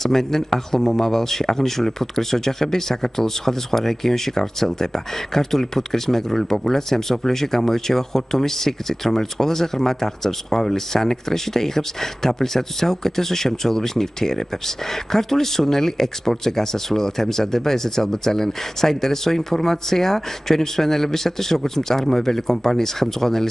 წმენდნენ ახლო მომავალში აღნიშნული ფუტკრის ოჯახები საქართველოს სხვადასხვა რეგიონში გავრცელდება. ქართული ფუტკრის მეგრული პოპულაცია მსოფლიოში გამოირჩევა ხორთუმის სიგრძით, რომელიც ყველაზე ღრმად აღწევს ყვავილის სანექტრეში და იღებს თაფლისათვის საუკეთესო შემცველობის ნივთიერებებს. ქართული სუნელი ექსპორტზე გასასვლელად ემზადება, ესეც ალბათ ძალიან საინტერესო ინფორმაცია ჩვენი მსვენელებისათვის, როგორც მწარმოებელი კომპანიის ხელმძღვანელი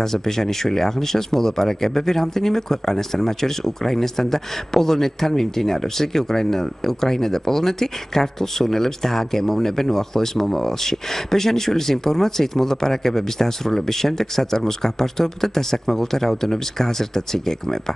საზაფეჟანიშვილი აღნიშნავს, მოლაპ მოლაპარაკებები რამდენიმე ქვეყანასთან, მათ შორის უკრაინასთან და პოლონეთთან მიმდინარეობს. იგი უკრაინა უკრაინა და პოლონეთი ქართულ სუნელებს დააგემოვნებენ უახლოეს მომავალში. ბეჟანიშვილის ინფორმაციით მოლაპარაკებების დასრულების შემდეგ საწარმოს გაფართოება და დასაქმებულთა რაოდენობის გაზრდაც იგეგმება.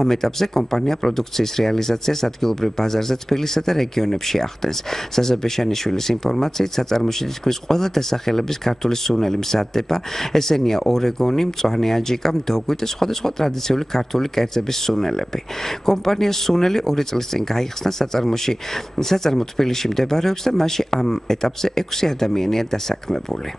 ამ ეტაპზე კომპანია პროდუქციის რეალიზაციას ადგილობრივ ბაზარზე თბილისსა და რეგიონებში ახდენს. საზაბეშანიშვილის ინფორმაციით საწარმოში თითქმის ყველა დასახელების ქართული სუნელი მზადდება. ესენია ორეგონი, მწვანე აჯიკა, მდოგვი და სხვადასხვა ტრადიციული ქართული კერძების სუნელები. კომპანია სუნელი 2 წლის წინ გაიხსნა საწარმოში. საწარმო თბილისში მდებარეობს და მასში ამ ეტაპზე 6 ადამიანია დასაქმებული.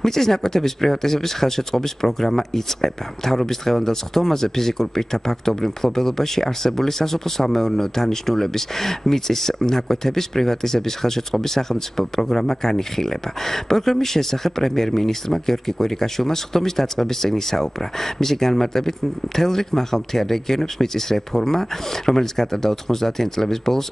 მიწის ნაკვეთების პრივატიზების ხელშეწყობის პროგრამა იწყება. თავრობის დღევანდელ ხდომაზე ფიზიკურ პირთა ფაქტობრივ მფლობელობაში არსებული სასოფლო სამეურნეო დანიშნულების მიწის ნაკვეთების პრივატიზების ხელშეწყობის სახელმწიფო პროგრამა განიხილება. პროგრამის შესახებ პრემიერ-მინისტრმა გიორგი კვირიკაშვილმა ხდომის დაწყების წინ ისაუბრა. მისი განმარტებით მთელ რიგ მაღალმთიან რეგიონებს მიწის რეფორმა, რომელიც გატარდა 90-იან წლების ბოლოს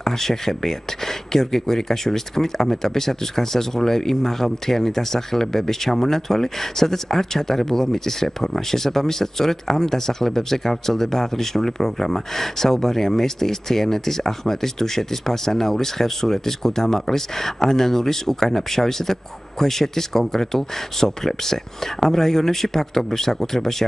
არ შეხებიათ. გიორგი კვირიკაშვილის თქმით, ამ ეტაპისათვის განსაზღვრულია იმ მაღალმთიანი დასახლებების ჩამონათვალი, სადაც არ ჩატარებულა მიწის რეფორმა. შესაბამისად, სწორედ ამ დასახლებებზე გავრცელდება აღნიშნული პროგრამა. საუბარია მესტიის, თიანეთის, ახმეტის, დუშეთის, ფასანაურის, ხევსურეთის, გუდამაყრის, ანანურის, უკანაფშავისა და ქვეშეთის კონკრეტულ სოფლებზე. ამ რაიონებში ფაქტობრივ საკუთრებაში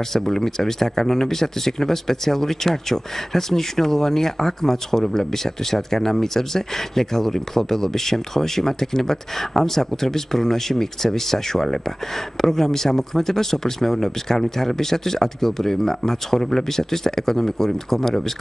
არსებული მიწების დაკანონებისათვის იქნება სპეციალური ჩარჩო, რაც მნიშვნელოვანია აქ მაცხოვრებლებისათვის, რადგან ამ მიწებზე ლეგალური მფლობელობის შემთხვევაში მათ ექნებათ ამ საკუთრების ბრუნვაში მიქცევის საშუალება. პროგრამის ამოქმედება სოფლის მეურნეობის განვითარებისათვის, ადგილობრივი მაცხოვრებლებისათვის და ეკონომიკური მდგომარეობის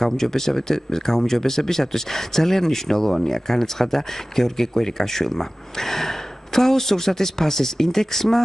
გაუმჯობესებისათვის ძალიან მნიშვნელოვანია, განაცხადა გიორგი კვირიკაშვილმა. ფაოს სურსათის ფასის ინდექსმა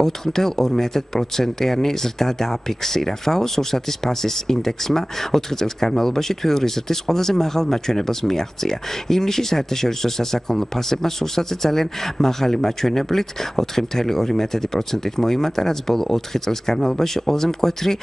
4.2%-იანი ზრდა დააფიქსირა. ფაოს სურსათის ფასის ინდექსმა 4 წელს განმავლობაში თვიური ზრდის ყველაზე მაღალ მაჩვენებელს მიაღწია. ივნისში საერთაშორისო სასაქონლო ფასებმა სურსათზე ძალიან მაღალი მაჩვენებლით 4.2%-ით მოიმატა, რაც ბოლო 4 წელს განმავლობაში ყველაზე მკვეთრი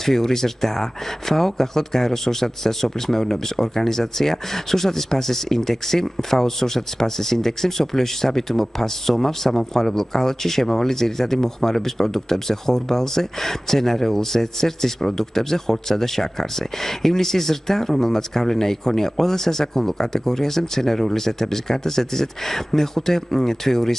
თვიური ზრდაა. ფაო გახლავთ გაერო სურსათის და სოფლის მეურნეობის ორგანიზაცია. სურსათის ფასის ინდექსი, ფაოს სურსათის ფასის ინდექსი სოფლიოში საბიტუმო სამომავლო ფასს ზომავს სამომხმარებლო კალათში შემავალი ძირითადი მოხმარების პროდუქტებზე ხორბალზე, მცენარეულ ზეთზე, ძის პროდუქტებზე, ხორცსა და შაქარზე. ივნისის ზრდა, რომელმაც გავლენა იქონია ყველა სასაქონლო კატეგორიაზე მცენარეული ზეთების გარდა ზეთიზეთ მეხუთე თვიური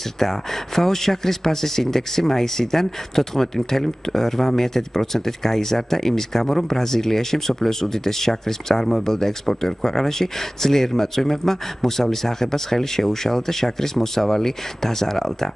ზრდა. ფაოს შაქრის ფასის ინდექსი მაისიდან 14.8%-ით გაიზარდა იმის გამო, რომ ბრაზილიაში მსოფლიოს უდიდეს შაქრის მწარმოებელ და ექსპორტიორ ქვეყანაში ძლიერმა წვიმებმა მოსავლის აღებას ხელი შეუშალა და შაქრის მოსავალი დაზარალდა.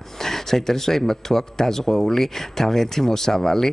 საინტერესოა იმათ თუ აქვს დაზღვეული თავიანთი მოსავალი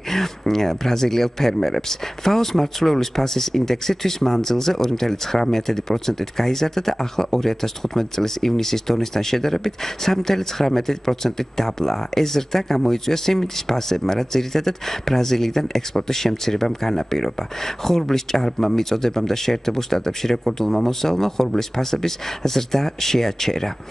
ბრაზილიელ ფერმერებს. ფაოს მარცვლეულის ფასის ინდექსი თვის მანძილზე 2.19%-ით გაიზარდა და ახლა 2015 წლის ივნისის დონესთან შედარებით 3.19%-ით დაბლა. ეს ზრდა გამოიწვია სიმინდის ფასებმა, რაც ძირითადად ბრაზილიიდან ექსპორტის შემცირებამ განაპირობა. ხორბლის ჭარბმა მიწოდებამ და შეერთებულ შტატებში რეკორდულმა მოსავალმა ხორბლის ფასების ზრდა შეაჩერა.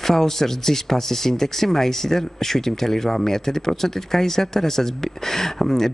ფაოს რძის ფასის ინდექსი მაისიდან 7.8%-ით გაიზარდა, რასაც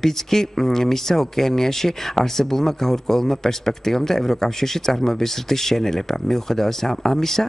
ბიცკი მისცა ოკეანიაში არსებულმა გაურკვევლმა პერსპექტივამ და ევროკავშირში წარმოების ზრდის შენელება. მიუხედავად ამისა,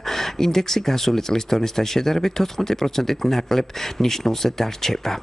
ინდექსი გასული წლის დონესთან შედარებით 14%-ით ნაკლებ ნიშნულზე დარჩება.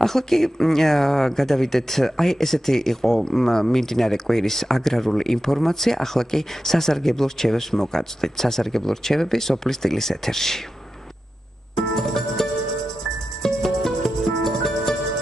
ახლა კი გადავიდეთ, აი ესეთი იყო მიმდინარე კვირის აგრარული ინფორმაცია, ახლა კი სასარგებლო რჩევებს მოგაწვდით. სასარგებლო რჩევები სოფლის სტილის ეთერში.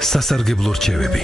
სასარგებლო რჩევები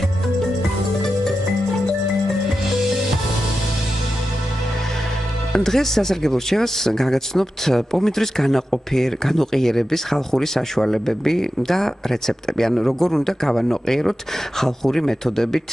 დღეს სასარგებლო რჩევას გაგაცნობთ პომიდორის განაყოფიერ განოყიერების ხალხური საშუალებები და რეცეპტები. ანუ როგორ უნდა გავანოყიეროთ ხალხური მეთოდებით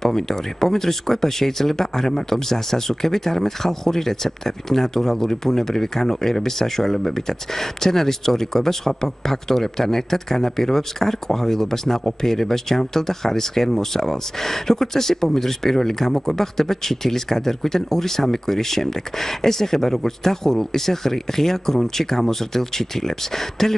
პომიდორი. პომიდორის კვება შეიძლება არა მარტო მზასასუქებით, არამედ ხალხური რეცეპტებით, ნატურალური ბუნებრივი განოყიერების საშუალებებითაც. მცენარის სწორი კვება სხვა ფაქტორებთან ერთად განაპირობებს კარგ ყვავილობას, ნაყოფიერებას, ჯანმრთელ და ხარისხიან მოსავალს. როგორც წესი, პომიდორის პირველი გამოკვება ხდება ჩითილის გადარგვიდან 2-3 კვირის შემდეგ. ეს ეხება როგორც დახურულ, ისე ღია გრუნტში გამოზრდილ ჩითილებს. მთელი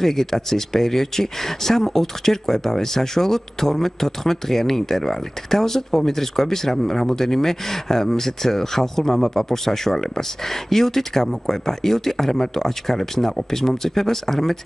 ვეგეტაციის პერიოდში 3-4ჯერ კვებავენ საშუალოდ 12-14 დღიანი ინტერვალით. თავზოთ პომიდრის კვების რამოდენიმე ესეთ ხალხურ მამაპაპურ საშუალებას. იოდით გამოკვება. იოდი არა მარტო აჩქარებს ნაყოფის მომწიფებას, არამედ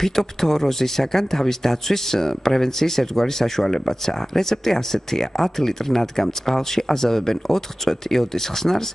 ფიტოფთოროზისაგან თავის დაცვის პრევენციის ერთგვარი საშუალებაცაა. რეცეპტი ასეთია: 10 ლიტრ ნადგამ წყალში აზავებენ 4 წვეთ იოდის ხსნარს,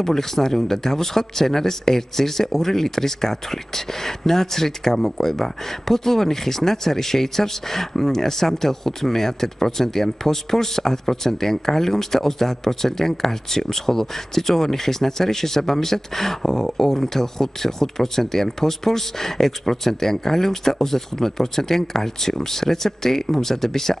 მიღებული ხსნარი უნდა დავუსხოთ მცენარეს 1 ძირზე 2 ლიტრის გათვლით. ნაცრით გამოკვება. ფოთლოვანი ხის ნაცარი შეიცავს 3.5%-იან ფოსფორს, 10%-იან კალიუმს და 30%-იან კალციუმს, ხოლო წიწვოვანი ხის ნაცარი შესაბამისად 2.5%-იან ფოსფორს, 6%-იან კალიუმს და 35%-იან კალციუმს. რეცეპტი მომზადებისა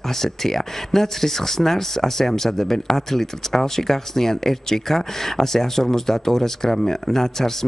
ასეთია: ნაცრის ხსნარს ასე ამზადებენ 10 ლიტრ წყალში, გახსნიან 1 ჭიქა, ასე 150-200 გრამ ნაცარს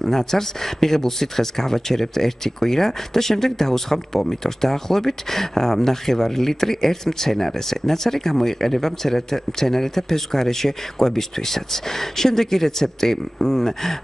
ნაცარს მიღებულ სითხეს გავაჩერებთ 1 კვირა და შემდეგ დაუსხამთ პომიდორს. დაახლოებით 9 ლიტრი ერთ მცენარეზე. ნაცარი გამოიყენება მცენარეთა ფესვგარეშე კვებისთვისაც. შემდეგი რეცეპტი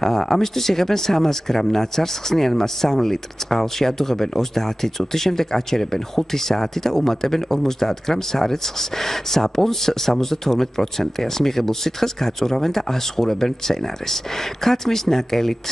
ამისთვის იღებენ 300 გრამ ნაცარს, ხსნიან მას 3 ლიტრ წყალში, ადუღებენ 30 წუთი, შემდეგ აჩერებენ 5 საათი და უმატებენ 50 გრამ სარეცხს საპონს 72%-იანს. მიღებულ სითხეს გაწურავენ და ასხურებენ მცენარეს. ქათმის ნაკელით,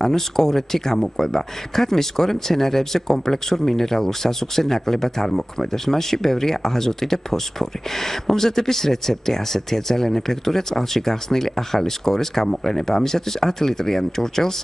ანუ სკორეთი გამოყვება. ქათმის სკორე მცენარეებზე კომპლექსურ მინერალურ სასუქზე ნაკლებად არ მოქმედებს. მასში ბევრია აზოტი და ფოსფორი. მომზადების რეცეპტი ასეთია: ძალიან ეფექტურია წყალში გახსნილი ახალი სკორის გამოყენება. ამისათვის 10 ლიტრიან ჭურჭელს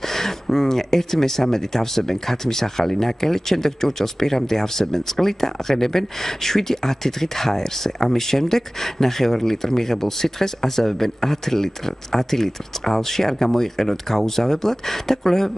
1/13 ავსებენ ქათმის ახალი ნაკელით, შემდეგ ჭურჭელს პირამდე ავსებენ წყლით და აყენებენ 7-10 დღით ჰაერზე. ამის შემდეგ 9 ლიტრ მიღებულ სითხეს აზავებენ 10 ლიტრ 10 ლიტრ წყალში, არ გამოიყენოთ გაუზავებლად და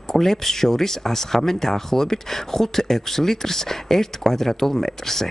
კლებს შორის ასხამენ დაახლოებით 5-6 litrს 1 კვადრატულ მეტრზე.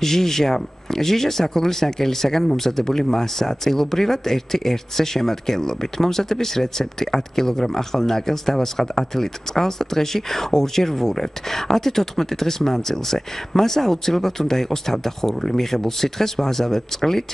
ჟიჟა ჟიჟა საქონლის ნაკელისაგან მომზადებული მასაა, წილობრივად 1-1-ზე შემადგენლობით. მომზადების რეცეპტი 10 კილოგრამ ახალ ნაკელს დავასხათ 10 ლიტრ წყალს და დღეში ორჯერ ვურევთ. 10-14 დღის მანძილზე. მასა აუცილებლად უნდა იყოს თავდახურული. მიღებულ სითხეს ვაზავებთ წყლით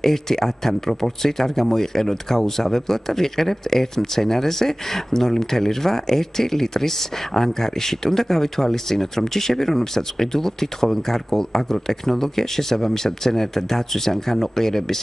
1-10-თან პროპორციით, არ გამოიყენოთ გაუზავებლად და ვიყერებთ ერთ მცენარეზე 0.8 ლიტრის ანგარიშით. უნდა გავითვალისწინოთ, რომ ჯიშები, რომლებსაც ყიდულობთ, თითქოს გარკვეულ აგროტექნოლოგია შესაბამისად ისეთ მცენარეთა დაცვის ან განოყიერების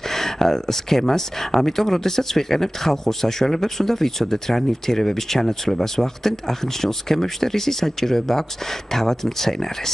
სქემას. ამიტომ, როდესაც ვიყენებთ ხალხურ საშუალებებს, უნდა ვიცოდეთ რა ნივთიერებების ჩანაცვლებას ვახდენთ აღნიშნულ სქემებში და რისი საჭიროება აქვს თავად მცენარეს.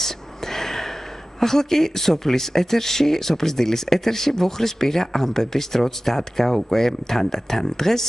ახლა კი სოფლის ეთერში, სოფლის დილის ეთერში ბუხრის პირა ამბების დროც დადგა უკვე თანდათან. დღეს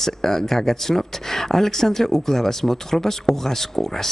გაგაცნობთ ალექსანდრე უგლავას მოთხრობას ოღასკურას.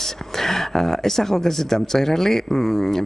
ეს ახალგაზრდა მწერალი,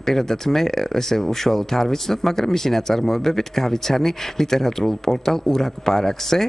პირადად მე ესე უშუალოდ არ ვიცნობ, მაგრამ მისი ნაწარმოებებით გავიცანი ლიტერატურულ პორტალ ურაკპარაკზე.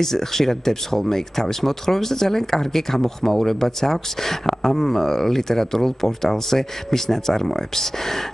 ის ხშირად დებს ხოლმე იქ თავის მოთხრობებს და ძალიან კარგი გამოხმაურებაც აქვს ამ ლიტერატურულ პორტალზე მის ნაწარმოებს.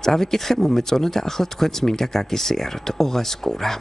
წავიკითხე მომე მოეწონა და ახლა თქვენც მინდა გაგიზიაროთ ოღასკურა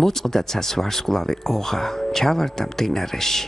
მოწყდა ცას ვარსკვლავი ოღა ჩავარდა მდინარეში.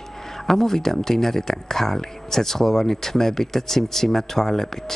ამოვიდა მდინარიდან ქალი ცეცხლოვანი თმებით და ციმციმა თვალებით.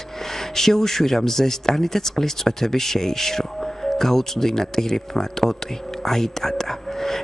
შეუშვირა მზესტანი და წყლის წვეთები შეიშრო გაუწვდინა ტირიფმა ტოტი აიტატა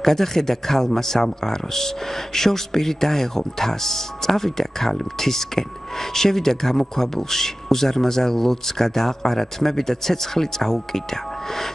გადახედა ქალმა სამყაროს. შორს პირი დაეღო მთას წავიდა ქალი მთისკენ შევიდა გამოქვაბულში უზარმაზარ ლოც გადააყარა თმები და ცეცხლი წაუკიდა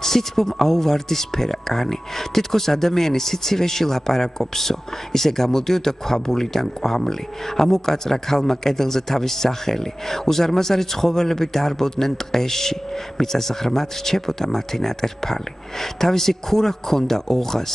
სითბომ აუვარდისფერა კანი თითქოს ადამიანის სიცივეში ლაპარაკობსო. ისე გამოდიოდა ქვაბულიდან ყვამლი ამოკაწრა ქალმა კედელზე თავის სახელი. უზარმაზარი ცხოველები დარბოდნენ ტყეში. მიწას ღრმად რჩებოდა მათი ნატერფალი. თავისი ქურა ჰქონდა ოღას.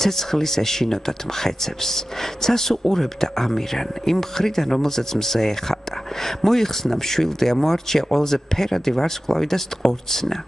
ცეცხლის ეშინოდათ მხეცებს. ცასუყურებდა ამირან იმ ხრიდან რომელზეც მზე ეხატა. მოიხსნა მშვილდე ამოარჩია ყველაზე ფერადი ვარსკვლავი და სტყორცნა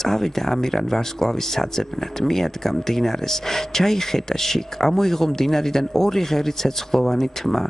წავიდა ამირან ვარსკვლავის საძებნად, მიადგა მდინარეს, ჩაიხედა შიკ, ამოიღო მდინარიდან ორი ღერი ცეცხლოვანი თმა.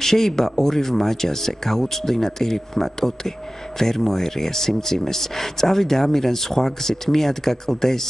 შეიბა ორი ვმაჯაზე, გაუწვდინა ტირიფმა ტოტი, ვერ მოერია სიმძიმეს. წავიდა ამირან სხვა გზით, მიადგა კლდეს,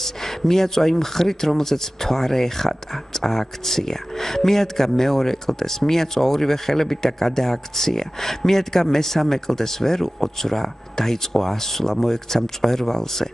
მიაწვა იმ ხრით, რომელზეც თვარე ეხატა, წააქცია. მიადგა მეორე კლდეს, მიაწვა ორივე ხელებით და გადააქცია. მიადგა მესამე კლდეს, ვერ უყოცრა. დაიწყო ასვლა მოექცა მწვერვალზე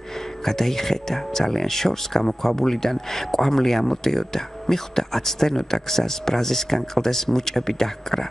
გადაიხედა. ძალიან შორს გამოქვაბულიდან კვამლი ამოდიოდა მიხვდა აცდენოდა გზას ბრაზისგან კლდეს მუჭები დაკრა.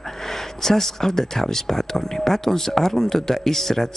ცას ყავდა თავის ბატონი. ბატონს არ უნდოდა ის რაც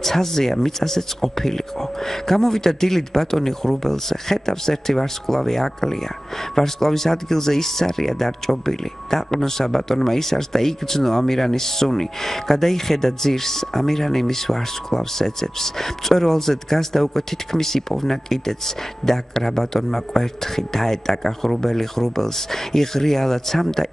ცაზეა მიწაზეც ყოფილიყო. გამოვიდა დილით ბატონი ღრუბელზე. ხედავს ერთი ვარსკვლავი აკლია. ვარსკვლავის ადგილზე ისარია დარჭობილი. დაყნოსა ბატონმა ისარს და იგძნო ამირანის სუნი. გადაიხედა ძირს. ამირანი მის ვარსკვლავს ეძებს. მწვერვალზე დგას და უკვე თითქმის იპოვნა კიდეც. დაკრა ბატონმა კვერთხი დაეტაკა ღრუბელი ღრუბელს იღრიალა ცამდა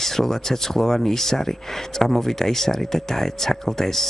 ისროლა ცეცხლოვანი ისარი წამოვიდა ისარი და დაეცაკლდეს.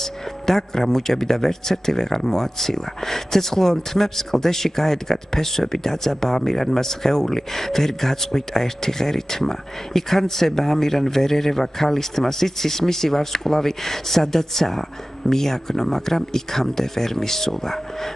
დაკრა მუჭები და ვერცერთი ვეღარ მოაცილა. ცეცხლოვან თმებს კლდეში გაედგათ ფესვები დაძაბა ამირანმა ხეული ვერ გაწყვიტა ერთი ღერითმა იქანცება ამირან ვერერევა ქალის თმას იცის მისი ვარსკვლავი სადაცაა მიაგნო, მაგრამ იქამდე ვერ მისულა.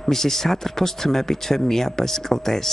მისი სატრფოს თმებით ვე მიაბას კლდეს.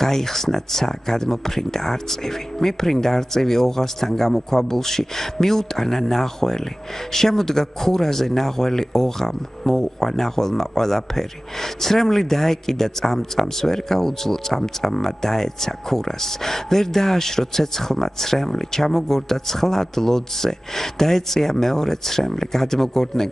გაიხსნა ცა, გადმოფრინდა არწივი. მიფრინდა არწივი ოღასთან გამოქვაბულში, მიუტანა ნაღველი. შემოდგა ქურაზე ნაღველი ოღამ, მოუყვა ნახველმა ყველაფერი. ცრემლი დაეკიდა წამწამს, ვერ გაუძლო წამწამმა დაეცა ქურას. ვერ დააშრო ცეცხლმა ცრემლი, ჩამოგორდა ცხლად ლოდზე. დაეწია მეორე ცრემლი, გადმოგორდნენ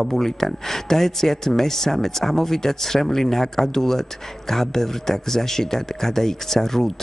გამოქვაბულიდან. დაეციათ მესამე, წამოვიდა ცრემლი ნაკადულად, გაბევრდა გზაში და გადაიქცა რუდ.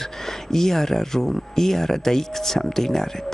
იარა რუმ, იარა და იქცა მდინარეთ.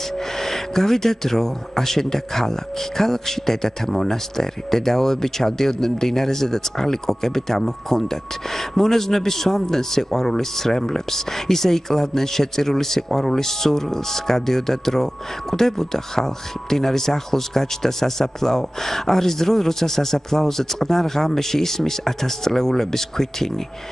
გავიდა დრო, აშენდა ქალაქი. ქალაქში დედათა მონასტერი. დედაოები ჩადიოდნენ მდინარეზე და წყალი კოკებით ამოჰქონდათ. მონაზვნები სვამდნენ სიყვარულის ცრემლებს, ისე იკლავდნენ შეწირული სიყვარულის სურვილს, გადიოდა დრო, კვდებოდა ხალხი, მდინარის ახლოს გაჩნდა სასაფლაო. არის დრო, როცა სასაფლაოზე წყნარ ღამეში ისმის ათასწლეულების ქვითინი.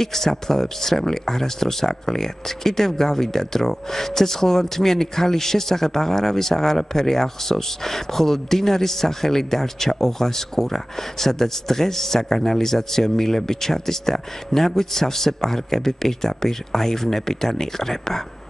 იქ საფლავებს ცრემლი არასდროს აკლიათ. კიდევ გავიდა დრო. ცეცხლოვანთმიანი ქალის შესახებ აღარავის აღარაფერი ახსოვს. მხოლოდ დინარის სახელი დარჩა ოღასკურა, სადაც დღეს საკანალიზაციო მილები ჩადის და ნაგვით სავსე პარკები პირდაპირ აივნებიდან იყრება.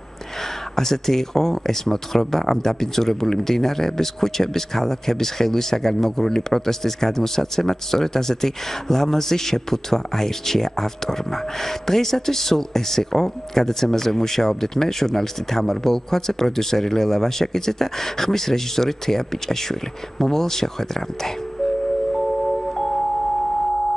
ასეთი იყო ეს მოთხრობა ამ დაბინძურებული მდინარეების, ქუჩების, ქალაქების ხელვისაგან მოგრული პროტესტის გადმოსაცემად, სწორედ ასეთი ლამაზი შეფუთვა აირჩია ავტორმა. დღეისათვის სულ ეს იყო. გადაცემაზე მუშაობდით მე, ჟურნალისტი თამარ ბოლქვაძე, პროდიუსერი ლელა ვაშაკიძე და ხმის რეჟისორი თეა პიჭაშვილი. მომავალ შეხვედრამდე.